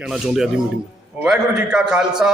ਕਹਿਣਾ ਚਾਹੁੰਦੇ ਅੱਜ ਦੀ ਮੀਟਿੰਗ ਵਾਹਿਗੁਰੂ ਜੀ ਕਾ ਖਾਲਸਾ,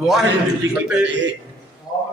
ਵਾਹਿਗੁਰੂ ਜੀ ਕੀ ਫਤਿਹ।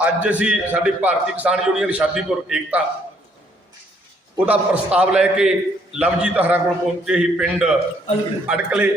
ਅੱਜ ਅਸੀਂ ਸਾਡੀ ਭਾਰਤੀ ਕਿਸਾਨ ਯੂਨੀਅਨ ਸ਼ਾਦੀਪੁਰ ਏਕਤਾ ਉਹਦਾ ਪ੍ਰਸਤਾਵ ਲੈ ਕੇ ਲਵਜੀਤ ਹਰਾ ਕੋਲ ਪਹੁੰਚੇ ਹੀ ਪਿੰਡ ਅੜਕਲੇ।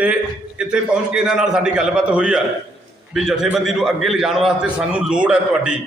ਇਹ ਇੱਥੇ ਪਹੁੰਚ ਕੇ ਇਹਨਾਂ ਨਾਲ ਸਾਡੀ ਗੱਲਬਾਤ ਹੋਈ ਆ ਵੀ ਜਥੇਬੰਦੀ ਨੂੰ ਅੱਗੇ ਲਿਜਾਣ ਵਾਸਤੇ ਸਾਨੂੰ ਲੋੜ ਹੈ ਤੁਹਾਡੀ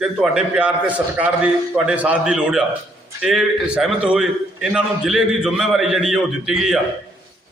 ਤੇ ਤੁਹਾਡੇ ਪਿਆਰ ਤੇ ਸਤਿਕਾਰ ਦੀ, ਤੁਹਾਡੇ ਸਾਥ ਦੀ ਲੋੜ ਆ। ਇਹ ਸਹਿਮਤ ਹੋਏ, ਇਹਨਾਂ ਨੂੰ ਜ਼ਿਲ੍ਹੇ ਦੀ ਜ਼ਿੰਮੇਵਾਰੀ ਜਿਹੜੀ ਹੈ ਉਹ ਦਿੱਤੀ ਗਈ ਆ।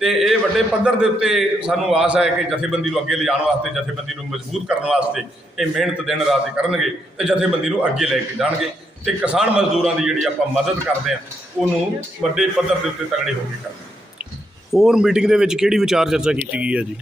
ਤੇ ਇਹ ਵੱਡੇ ਪੱਧਰ ਦੇ ਉੱਤੇ ਸਾਨੂੰ ਆਸ ਹੈ ਕਿ ਜਥੇਬੰਦੀ ਨੂੰ ਅੱਗੇ ਲਿਜਾਣ ਵਾਸਤੇ, ਜਥੇਬੰਦੀ ਨੂੰ ਮਜ਼ਬੂਤ ਕਰਨ ਵਾਸਤੇ ਇਹ ਮਿਹਨਤ ਦਿਨ ਰਾਤ ਕਰਨਗੇ ਤੇ ਜਥੇਬੰਦੀ ਨੂੰ ਅੱਗੇ ਲੈ ਕੇ ਜਾਣਗੇ ਤੇ ਕਿਸਾਨ ਮਜ਼ਦੂਰਾਂ ਦੀ ਜਿਹੜੀ ਆਪਾਂ ਮਦਦ ਕਰਦੇ ਆ ਉਹਨੂੰ ਵੱਡੇ ਪੱਧਰ ਦੇ ਉੱਤੇ ਤਗੜੇ ਹੋ ਕੇ ਕਰਦੇ ਹੋਰ ਮੀਟਿੰਗ ਦੇ ਵਿੱਚ ਕਿਹੜੀ ਵਿਚਾਰ ਚਰਚਾ ਕੀਤੀ ਗਈ ਹੈ ਜੀ?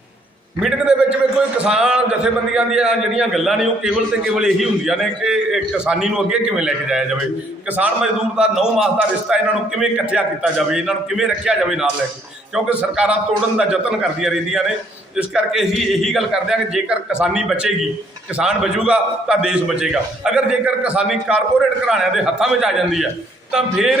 ਮੀਟਿੰਗ ਦੇ ਵਿੱਚ ਵੀ ਕੋਈ ਕਿਸਾਨ ਜਥੇਬੰਦੀਆਂ ਦੀਆਂ ਜਿਹੜੀਆਂ ਗੱਲਾਂ ਨੇ, ਉਹ ਕੇਵਲ ਤੇ ਕੇਵਲ ਇਹੀ ਹੁੰਦੀਆਂ ਨੇ ਕਿ ਇਹ ਕਿਸਾਨੀ ਨੂੰ ਅੱਗੇ ਕਿਵੇਂ ਲੈ ਕੇ ਜਾਇਆ ਜਾਵੇ। ਕਿਸਾਨ ਮਜ਼ਦੂਰ ਦਾ ਨੌ ਮਾਸ ਦਾ ਰਿਸ਼ਤਾ ਇਹਨਾਂ ਨੂੰ ਕਿਵੇਂ ਇਕੱਠਿਆ ਕੀਤਾ ਜਾਵੇ, ਇਹਨਾਂ ਨੂੰ ਕਿਵੇਂ ਰੱਖਿਆ ਜਾਵੇ ਨਾਲ ਲੈ ਕੇ? ਕਿਉਂਕਿ ਸਰਕਾਰਾਂ ਤੋੜਨ ਦਾ ਯਤਨ ਕਰਦੀਆਂ ਰਹਿੰਦੀਆਂ ਨੇ। ਇਸ ਕਰਕੇ ਅਸੀਂ ਇਹੀ ਗੱਲ ਕਰਦੇ ਹਾਂ ਕਿ ਜੇਕਰ ਕਿਸਾਨੀ ਬਚੇਗੀ, ਕਿਸਾਨ ਬਚੂਗਾ ਤਾਂ ਦੇਸ਼ ਬਚੇਗਾ। ਅਗਰ ਜੇਕਰ ਕਿਸਾਨੀ ਕਾਰਪੋਰੇਟ ਘਰਾਣਿਆਂ ਦੇ ਹੱਥਾਂ ਵਿੱਚ ਆ ਜਾਂਦੀ ਹੈ ਤਾਂ ਫਿਰ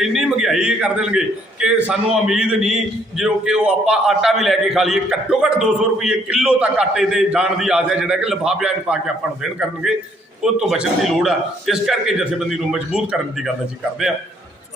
ਇੰਨੀ ਮਹਿੰਗਾਈ ਕਰ ਦੇਣਗੇ ਕਿ ਸਾਨੂੰ ਉਮੀਦ ਨਹੀਂ ਜੋ ਕਿ ਉਹ ਆਪਾਂ ਆਟਾ ਵੀ ਲੈ ਕੇ ਖਾ ਲਈਏ। ਘੱਟੋ ਘੱਟ 200 ਰੁਪਏ ਕਿਲੋ ਤੱਕ ਆਟੇ ਦੇ ਜਾਣ ਦੀ ਆਸ ਹੈ, ਜਿਹੜਾ ਕਿ ਲਿਫਾਫਿਆਂ 'ਚ ਪਾ ਕੇ ਆਪਾਂ ਨੂੰ ਦੇਣ ਕਰਨਗੇ। ਉਹ ਤੋਂ ਬਚਣ ਦੀ ਲੋੜ ਆ। ਇਸ ਕਰਕੇ ਜਥੇਬੰਦੀ ਨੂੰ ਮਜ਼ਬੂਤ ਕਰਨ ਦੀ ਗੱਲ ਅਸੀਂ ਕਰਦੇ ਆ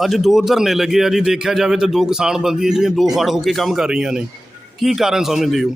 ਅੱਜ ਦੋ ਧਰਨੇ ਲੱਗੇ ਆ ਜੀ। ਦੇਖਿਆ ਜਾਵੇ ਤਾਂ ਦੋ ਕਿਸਾਨ ਬੰਦੀਆਂ ਜਿਹੜੀਆਂ ਦੋ ਫੜ ਹੋ ਕੇ ਕੰਮ ਕਰ ਰਹੀਆਂ ਨੇ। ਕੀ ਕਾਰਨ ਸਮਝਦੇ ਹੋ?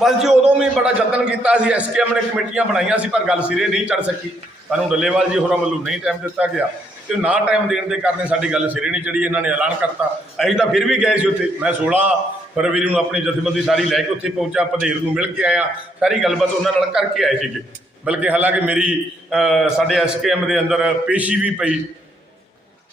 ਬਸ ਜੀ ਉਦੋਂ ਵੀ ਬੜਾ ਯਤਨ ਕੀਤਾ ਸੀ ਐਸਕੇਐਮ ਨੇ ਕਮੇਟੀਆਂ ਬਣਾਈਆਂ ਸੀ ਪਰ ਗੱਲ ਸਿਰੇ ਨਹੀਂ ਚੜ ਸਕੀ। ਸਾਨੂੰ ਡੱਲੇਵਾਲ ਜੀ ਹੋਰਾਂ ਵੱਲੋਂ ਨਹੀਂ ਟਾਈਮ ਦਿੱਤਾ ਗਿਆ। ਤੇ ਨਾ ਟਾਈਮ ਦੇਣ ਦੇ ਕਾਰਨ ਸਾਡੀ ਗੱਲ ਸਿਰੇ ਨਹੀਂ ਚੜੀ ਇਹਨਾਂ ਨੇ ਐਲਾਨ ਕਰਤਾ। ਅਸੀਂ ਤਾਂ ਫਿਰ ਵੀ ਗਏ ਸੀ ਉੱਥੇ। ਮੈਂ 16 ਫਰਵਰੀ ਨੂੰ ਆਪਣੀ ਜਥੇਬੰਦੀ ਸਾਰੀ ਲੈ ਕੇ ਉੱਥੇ ਪਹੁੰਚਾ ਪਧੇਰ ਨੂੰ ਮਿਲ ਕੇ ਆਇਆ। ਸਾਰੀ ਗੱਲਬਾਤ ਉਹਨਾਂ ਨਾਲ ਕਰਕੇ ਆਏ ਸੀਗੇ। ਬਲਕਿ ਹਾਲਾਂਕਿ ਮੇਰੀ ਅਹ, ਸਾਡੇ ਐਸਕੇਐਮ ਦੇ ਅੰਦਰ ਪੇਸ਼ੀ ਵੀ ਪਈ।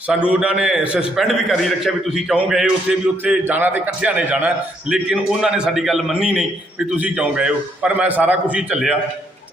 ਸਾਨੂੰ ਉਹਨਾਂ ਨੇ ਸਸਪੈਂਡ ਵੀ ਕਰੀ ਰੱਖਿਆ ਵੀ ਤੁਸੀਂ ਕਿਉਂ ਗਏ ਉੱਥੇ ਵੀ ਉੱਥੇ ਜਾਣਾ ਤੇ ਇਕੱਠਿਆਂ ਨੇ ਜਾਣਾ। ਲੇਕਿਨ ਉਹਨਾਂ ਨੇ ਸਾਡੀ ਗੱਲ ਮੰਨੀ ਨਹੀਂ ਵੀ ਤੁਸੀਂ ਕਿਉਂ ਗਏ ਹੋ। ਪਰ ਮੈਂ ਸਾਰਾ ਕੁਝ ਹੀ ਚੱਲਿਆ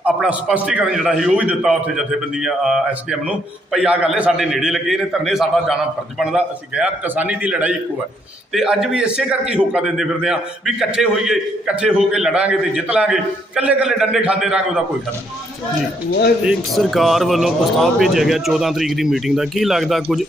ਆਪਣਾ ਸਪਸ਼ਟੀਕਰਨ ਜਿਹੜਾ ਸੀ, ਉਹ ਵੀ ਦਿੱਤਾ ਉੱਥੇ ਜਥੇਬੰਦੀਆਂ ਐਸਕੇਐਮ ਨੂੰ। ਭਈ ਆ ਗੱਲ ਹੈ, ਸਾਡੇ ਨੇੜੇ ਲੱਗੇ ਨੇ, ਧਰਨੇ ਸਾਡਾ ਜਾਣਾ ਫਰਜ਼ ਬਣਦਾ। ਅਸੀਂ ਗਿਆ ਕਿਸਾਨੀ ਦੀ ਲੜਾਈ ਇੱਕੋ ਹੈ। ਤੇ ਅੱਜ ਵੀ ਇਸੇ ਕਰਕੇ ਹੋਕਾ ਦਿੰਦੇ ਫਿਰਦੇ ਆ ਵੀ ਇਕੱਠੇ ਹੋਈਏ, ਇਕੱਠੇ ਹੋ ਕੇ ਲੜਾਂਗੇ ਤੇ ਜਿੱਤ ਲਾਂਗੇ। ਇਕੱਲੇ ਇਕੱਲੇ ਡੰਡੇ ਖਾਂਦੇ ਰਹਾਂਗੇ ਉਹਦਾ ਕੋਈ ਫਾਇਦਾ ਨਹੀਂ। ਜੀ। ਇੱਕ ਸਰਕਾਰ ਵੱਲੋਂ ਪ੍ਰਸਤਾਵ ਭੇਜਿਆ ਗਿਆ 14 ਤਰੀਕ ਦੀ ਮੀਟਿੰਗ ਦਾ। ਕੀ ਲੱਗਦਾ ਕੁਝ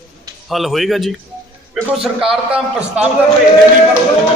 ਹੱਲ ਹੋਏਗਾ ਜੀ। ਵੇਖੋ, ਸਰਕਾਰ ਤਾਂ ਪ੍ਰਸਤਾਵ ਤਾਂ ਭੇਜਦੇ ਨਹੀਂ ਪਰ ਉਹ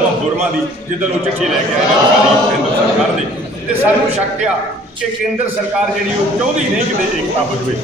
ਨਹੀਂ ਦੀ ਜਿੱਦਣ ਉਹ ਚਿੱਠੀ ਲੈ ਕੇ ਆਏ ਨੇ ਸਰਕਾਰ ਦੀ। ਤੇ ਸਾਨੂੰ ਸ਼ੱਕ ਆ ਕਿ ਕੇਂਦਰ ਸਰਕਾਰ ਜਿਹੜੀ ਉਹ ਚਾਹੁੰਦੀ ਨਹੀਂ ਕਿ ਏਕਤਾ ਬੁਝਵੇ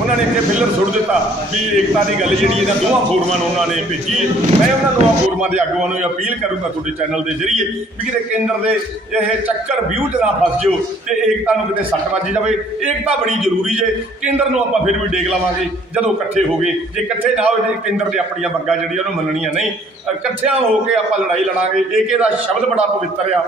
ਉਹਨਾਂ ਨੇ ਕਿ ਫਿਲਰ ਸੁੱਟ ਦਿੱਤਾ ਵੀ ਏਕਤਾ ਦੀ ਗੱਲ ਜਿਹੜੀ ਇਹਨਾਂ ਦੋਵਾਂ ਫੋਰਮਾਂ ਨੂੰ ਉਹਨਾਂ ਨੇ ਭੇਜੀ ਹੈ। ਮੈਂ ਉਹਨਾਂ ਦੋਵਾਂ ਫੋਰਮਾਂ ਦੇ ਆਗੂਆਂ ਨੂੰ ਅਪੀਲ ਕਰੂੰਗਾ ਤੁਹਾਡੇ ਚੈਨਲ ਦੇ ਜ਼ਰੀਏ ਵੀ ਕਿਤੇ ਕੇਂਦਰ ਦੇ ਇਹ ਚੱਕਰ ਵਿਊ 'ਚ ਨਾ ਫਸ ਜਾਓ ਤੇ ਏਕਤਾ ਨੂੰ ਕਿਤੇ ਸੱਟ ਵੱਜ ਜਾਵੇ। ਏਕਤਾ ਬੜੀ ਜ਼ਰੂਰੀ ਜੇ। ਕੇਂਦਰ ਨੂੰ ਆਪਾਂ ਫਿਰ ਵੀ ਡੇਗ ਲਵਾਂਗੇ ਜਦੋਂ ਇਕੱਠੇ ਹੋ ਗਏ। ਜੇ ਇਕੱਠੇ ਨਾ ਹੋਏ ਤੇ ਕੇਂਦਰ ਨੇ ਆਪਣੀਆਂ ਮੰਗਾਂ ਜਿਹੜੀਆਂ ਉਹਨੂੰ ਮੰਨਣੀਆਂ ਨਹੀਂ। ਇਕੱਠਿਆਂ ਹੋ ਕੇ ਆਪਾਂ ਲੜਾਈ ਲੜਾਂਗੇ। ਏਕੇ ਦਾ ਸ਼ਬਦ ਬੜਾ ਪਵਿੱਤਰ ਆ।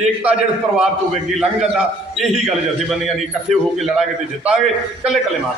ਏਕਤਾ ਜਿਹੜਾ ਪਰਿਵਾਰ ਤੋਂ ਅੱਗੇ ਲੰਘ ਜਾਂਦਾ, ਇਹੀ ਗੱਲ ਜਥੇਬੰਦੀਆਂ ਦੀ ਇਕੱਠੇ ਹੋ ਕੇ ਲੜਾਂਗੇ ਤੇ ਜਿੱਤਾਂਗੇ। ਇਕੱਲੇ ਇਕੱਲੇ ਮਾਰ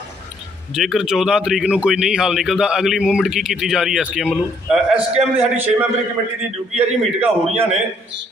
ਜੇਕਰ 14 ਤਰੀਕ ਨੂੰ ਕੋਈ ਨਹੀਂ ਹੱਲ ਨਿਕਲਦਾ, ਅਗਲੀ ਮੂਵਮੈਂਟ ਕੀ ਕੀਤੀ ਜਾ ਰਹੀ ਹੈ ਐਸਕੇਐਮ ਵੱਲੋਂ? ਐਸਕੇਐਮ ਦੀ ਸਾਡੀ 6 ਮੈਂਬਰੀ ਕਮੇਟੀ ਦੀ ਡਿਊਟੀ ਹੈ ਜੀ, ਮੀਟਿੰਗਾਂ ਹੋ ਰਹੀਆਂ ਨੇ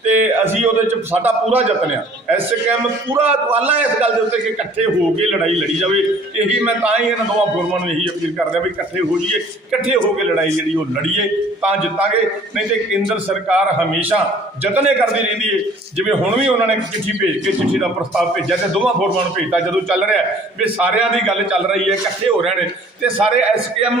ਤੇ ਅਸੀਂ ਉਹਦੇ ਚ ਸਾਡਾ ਪੂਰਾ ਯਤਨ ਆ। ਐਸਕੇਐਮ ਪੂਰਾ ਵਾਲਾ ਇਸ ਗੱਲ ਦੇ ਉੱਤੇ ਕਿ ਇਕੱਠੇ ਹੋ ਕੇ ਲੜਾਈ ਲੜੀ ਜਾਵੇ। ਇਹੀ ਮੈਂ ਤਾਂ ਹੀ ਇਹਨਾਂ ਦੋਵਾਂ ਫੋਰਮਾਂ ਨੂੰ ਇਹੀ ਅਪੀਲ ਕਰਦਾ ਵੀ ਇਕੱਠੇ ਹੋ ਜਾਈਏ, ਇਕੱਠੇ ਹੋ ਕੇ ਲੜਾਈ ਜਿਹੜੀ ਉਹ ਲੜੀਏ, ਤਾਂ ਜਿੱਤਾਂਗੇ। ਨਹੀਂ ਤੇ ਕੇਂਦਰ ਸਰਕਾਰ ਹਮੇਸ਼ਾ ਯਤਨ ਇਹ ਕਰਦੀ ਰਹਿੰਦੀ ਹੈ ਜਿਵੇਂ ਹੁਣ ਵੀ ਉਹਨਾਂ ਨੇ ਚਿੱਠੀ ਭੇਜ ਕੇ ਚਿੱਠੀ ਦਾ ਪ੍ਰਸਤਾਵ ਭੇਜਿਆ ਤੇ ਦੋਵਾਂ ਫੋਰਮਾਂ ਨੂੰ ਭੇਜਤਾ, ਜਦੋਂ ਚੱਲ ਰਿਹਾ ਵੀ ਸਾਰਿਆਂ ਦੀ ਗੱਲ ਚੱਲ ਰਹੀ ਹੈ, ਇਕੱਠੇ ਹੋ ਰਹੇ ਨੇ ਤੇ ਸਾਰੇ ਐਸਕੇਐਮ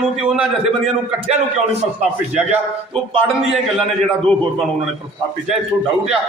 ਨੂੰ ਤੇ ਉਹਨਾਂ ਜਥੇਬੰਦੀਆਂ ਨੂੰ ਇਕੱਠਿਆਂ ਨੂੰ ਕਿਉਂ ਨਹੀਂ ਪ੍ਰਸਤਾਵ ਭੇਜਿਆ ਗਿਆ? ਉਹ ਪੜਨ ਦੀਆਂ ਗੱਲਾਂ ਨੇ ਜਿਹੜਾ ਦੋ ਫੋਰਮਾਂ ਨੂੰ ਉਹਨਾਂ ਨੇ ਪ੍ਰਸਤਾਵ ਭੇਜਿਆ। ਇੱਥੋਂ ਡਾਊਟ ਆ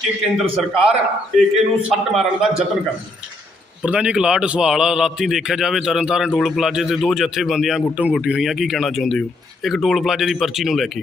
ਕਿ ਕੇਂਦਰ ਸਰਕਾਰ ਏਕੇ ਨੂੰ ਸੱਟ ਮਾਰਨ ਦਾ ਯਤਨ ਕਰਦੀ ਹੈ। ਪ੍ਰਧਾਨ ਜੀ ਇੱਕ ਲਾਟ ਸਵਾਲ ਆ। ਰਾਤੀ ਦੇਖਿਆ ਜਾਵੇ ਤਰਨਤਾਰਨ ਟੋਲ ਪਲਾਜ਼ੇ ਤੇ ਦੋ ਜਥੇਬੰਦੀਆਂ ਗੁੱਟਮ ਗੁੱਟੀ ਹੋਈਆਂ। ਕੀ ਕਹਿਣਾ ਚਾਹੁੰਦੇ ਹੋ? ਇੱਕ ਟੋਲ ਪਲਾਜ਼ੇ ਦੀ ਪਰਚੀ ਨੂੰ ਲੈ ਕੇ।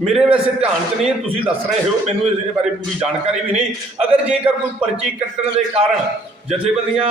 ਮੇਰੇ ਵੈਸੇ ਧਿਆਨ 'ਚ ਨਹੀਂ ਤੁਸੀਂ ਦੱਸ ਰਹੇ ਹੋ। ਮੈਨੂੰ ਇਸ ਬਾਰੇ ਪੂਰੀ ਜਾਣਕਾਰੀ ਵੀ ਨਹੀਂ। ਅਗਰ ਜੇਕਰ ਕੋਈ ਪਰਚੀ ਕੱਟਣ ਦੇ ਕਾਰਨ ਜਥੇਬੰਦੀਆਂ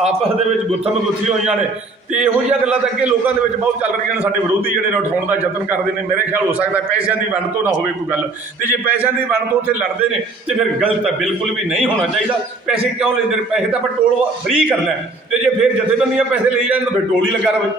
ਆਪਸ ਦੇ ਵਿੱਚ ਗੁੱਥਮ ਗੁੱਥੀ ਹੋਈਆਂ ਨੇ। ਤੇ ਇਹੋ ਜਿਹੀਆਂ ਗੱਲਾਂ ਤਾਂ ਅੱਗੇ ਲੋਕਾਂ ਦੇ ਵਿੱਚ ਬਹੁਤ ਚੱਲ ਰਹੀਆਂ ਨੇ, ਸਾਡੇ ਵਿਰੋਧੀ ਜਿਹੜੇ ਨੇ ਉਠਾਉਣ ਦਾ ਯਤਨ ਕਰਦੇ ਨੇ। ਮੇਰੇ ਖਿਆਲ ਹੋ ਸਕਦਾ ਪੈਸਿਆਂ ਦੀ ਵੰਡ ਤੋਂ ਨਾ ਹੋਵੇ ਕੋਈ ਗੱਲ। ਤੇ ਜੇ ਪੈਸਿਆਂ ਦੀ ਵੰਡ ਤੋਂ ਉੱਥੇ ਲੜਦੇ ਨੇ, ਤੇ ਫਿਰ ਗਲਤ ਹੈ ਬਿਲਕੁਲ ਵੀ ਨਹੀਂ ਹੋਣਾ ਚਾਹੀਦਾ। ਪੈਸੇ ਕਿਉਂ ਲੈਂਦੇ ਨੇ? ਪੈਸੇ ਤਾਂ ਆਪਾਂ ਟੋਲ ਫ੍ਰੀ ਕਰਨਾ ਹੈ। ਤੇ ਜੇ ਫਿਰ ਜਥੇਬੰਦੀਆਂ ਪੈਸੇ ਲਈ ਜਾਣ, ਤਾਂ ਫਿਰ ਟੋਲ ਹੀ ਲੱਗਾ ਰਵੇ।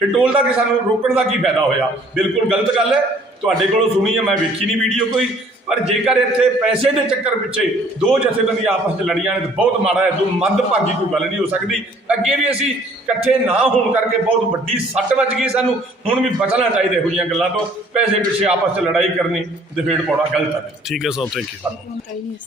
ਫਿਰ ਟੋਲ ਦਾ ਕਿ ਸਾਨੂੰ ਰੋਕਣ ਦਾ ਕੀ ਫਾਇਦਾ ਹੋਇਆ? ਬਿਲਕੁਲ ਗਲਤ ਗੱਲ ਹੈ। ਤੁਹਾਡੇ ਕੋਲੋਂ ਸੁਣੀ ਹੈ, ਮੈਂ ਵੇਖੀ ਨਹੀਂ ਵੀਡੀਓ ਕੋਈ। ਪਰ ਜੇਕਰ ਇੱਥੇ ਪੈਸੇ ਦੇ ਚੱਕਰ ਪਿੱਛੇ ਦੋ ਜਥੇਬੰਦੀਆਂ ਆਪਸ ਵਿੱਚ ਲੜੀਆਂ ਨੇ ਤਾਂ ਬਹੁਤ ਮਾੜਾ ਹੈ ਜੋ ਮੰਦਭਾਗੀ ਕੋਈ ਗੱਲ ਨਹੀਂ ਹੋ ਸਕਦੀ। ਅੱਗੇ ਵੀ ਅਸੀਂ ਇਕੱਠੇ ਨਾ ਹੋਣ ਕਰਕੇ ਬਹੁਤ ਵੱਡੀ ਸੱਟ ਵੱਜ ਗਈ ਸਾਨੂੰ। ਹੁਣ ਵੀ ਬਚਣਾ ਚਾਹੀਦਾ ਇਹੋ ਜਿਹੀਆਂ ਗੱਲਾਂ ਤੋਂ। ਪੈਸੇ ਪਿੱਛੇ ਆਪਸ ਵਿੱਚ ਲੜਾਈ ਕਰਨੀ ਦਫੇੜ ਪਾਉਣਾ ਗਲਤ ਹੈ। ਠੀਕ ਹੈ ਸਾਹਿਬ ਥੈਂਕ ਯੂ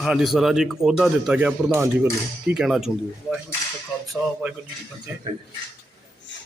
ਹਾਂਜੀ ਸਰ ਅੱਜ ਇੱਕ ਅਹੁਦਾ ਦਿੱਤਾ ਗਿਆ ਪ੍ਰਧਾਨ ਜੀ ਵੱਲੋਂ। ਕੀ ਕਹਿਣਾ ਚਾਹੁੰਦੇ ਹੋ? ਵਾਹਿਗੁਰੂ ਜੀ ਕਾ ਖਾਲਸਾ ਵਾਹਿਗੁਰੂ ਜੀ ਕੀ ਫਤਿਹ।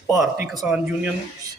ਭਾਰਤੀ ਕਿਸਾਨ ਯੂਨੀਅਨ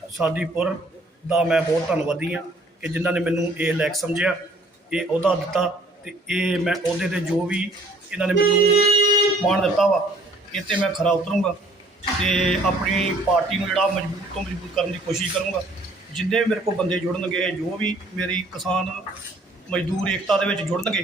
ਸਾਦੀਪੁਰ ਦਾ ਮੈਂ ਬਹੁਤ ਧੰਨਵਾਦੀ ਹਾਂ। ਕਿ ਜਿਨ੍ਹਾਂ ਨੇ ਮੈਨੂੰ ਇਹ ਲਾਇਕ ਸਮਝਿਆ, ਇਹ ਅਹੁਦਾ ਦਿੱਤਾ ਤੇ ਇਹ ਮੈਂ ਅਹੁਦੇ ਤੇ ਜੋ ਵੀ ਇਹਨਾਂ ਨੇ ਮੈਨੂੰ ਮਾਣ ਦਿੱਤਾ ਵਾ ਇਹ ਤੇ ਮੈਂ ਖਰਾ ਉਤਰੂੰਗਾ ਤੇ ਆਪਣੀ ਪਾਰਟੀ ਨੂੰ ਜਿਹੜਾ ਮਜ਼ਬੂਤ ਤੋਂ ਮਜ਼ਬੂਤ ਕਰਨ ਦੀ ਕੋਸ਼ਿਸ਼ ਕਰੂੰਗਾ। ਜਿੰਨੇ ਵੀ ਮੇਰੇ ਕੋਲ ਬੰਦੇ ਜੁੜਨਗੇ, ਜੋ ਵੀ ਮੇਰੀ ਕਿਸਾਨ ਮਜ਼ਦੂਰ ਏਕਤਾ ਦੇ ਵਿੱਚ ਜੁੜਨਗੇ,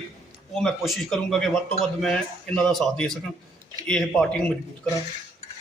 ਉਹ ਮੈਂ ਕੋਸ਼ਿਸ਼ ਕਰੂੰਗਾ ਕਿ ਵੱਧ ਤੋਂ ਵੱਧ ਮੈਂ ਇਹਨਾਂ ਦਾ ਸਾਥ ਦੇ ਸਕਾਂ ਤੇ ਇਹ ਪਾਰਟੀ ਨੂੰ ਮਜ਼ਬੂਤ ਕਰਾਂ।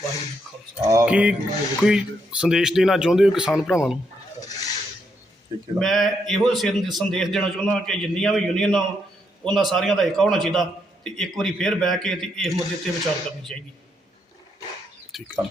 ਵਾਹਿਗੁਰੂ ਜੀ ਖਾਲਸਾ। ਕੀ ਕੋਈ ਸੰਦੇਸ਼ ਦੇਣਾ ਚਾਹੁੰਦੇ ਹੋ ਕਿਸਾਨ ਭਰਾਵਾਂ ਨੂੰ? ਮੈਂ ਇਹੋ ਸੰਦ- ਸੰਦੇਸ਼ ਦੇਣਾ ਚਾਹੁੰਦਾ ਕਿ ਜਿੰਨੀਆਂ ਵੀ ਯੂਨੀਅਨਾਂ ਉਹਨਾਂ ਸਾਰੀਆਂ ਦਾ ਏਕਾ ਹੋਣਾ ਚਾਹੀਦਾ ਤੇ ਇੱਕ ਵਾਰੀ ਫੇਰ ਬਹਿ ਕੇ ਤੇ ਇਸ ਮੁੱਦੇ ਤੇ ਵਿਚਾਰ ਕਰਨੀ ਚਾਹੀਦੀ। ਠੀਕ ਹੈ